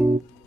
you